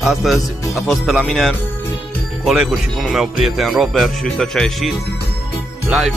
Astăzi a fost pe la mine colegul și bunul meu prieten Robert și uite ce a ieșit live.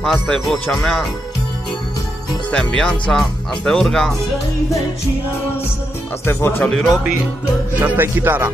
Asta e vocea mea, asta e ambianța, asta e orga, asta e vocea lui Robi și asta e chitara.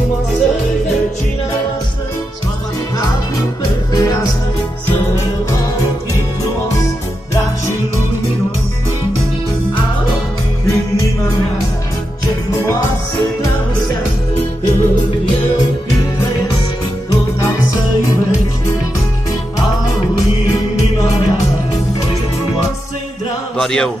Doar eu.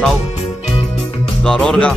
Sau doar orga.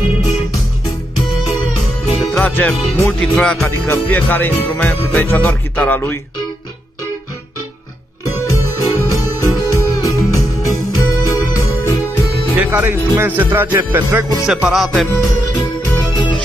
Se trage multitrack, adică fiecare instrument Uite aici doar chitara lui. Fiecare instrument se trage pe track separate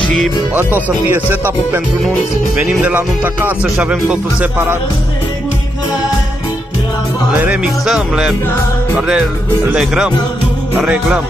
și asta o să fie setup-ul pentru nunți. Venim de la nuntă acasă și avem totul separat le remixăm, le, le legrăm, reglăm.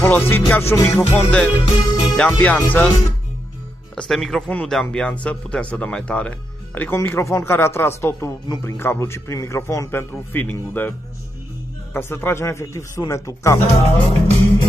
Folosit chiar și un microfon de, de ambianță. Asta e microfonul de ambianță, putem să dăm mai tare. Adică un microfon care a tras totul nu prin cablu, ci prin microfon pentru feeling-ul de... Ca să tragem efectiv sunetul camerei.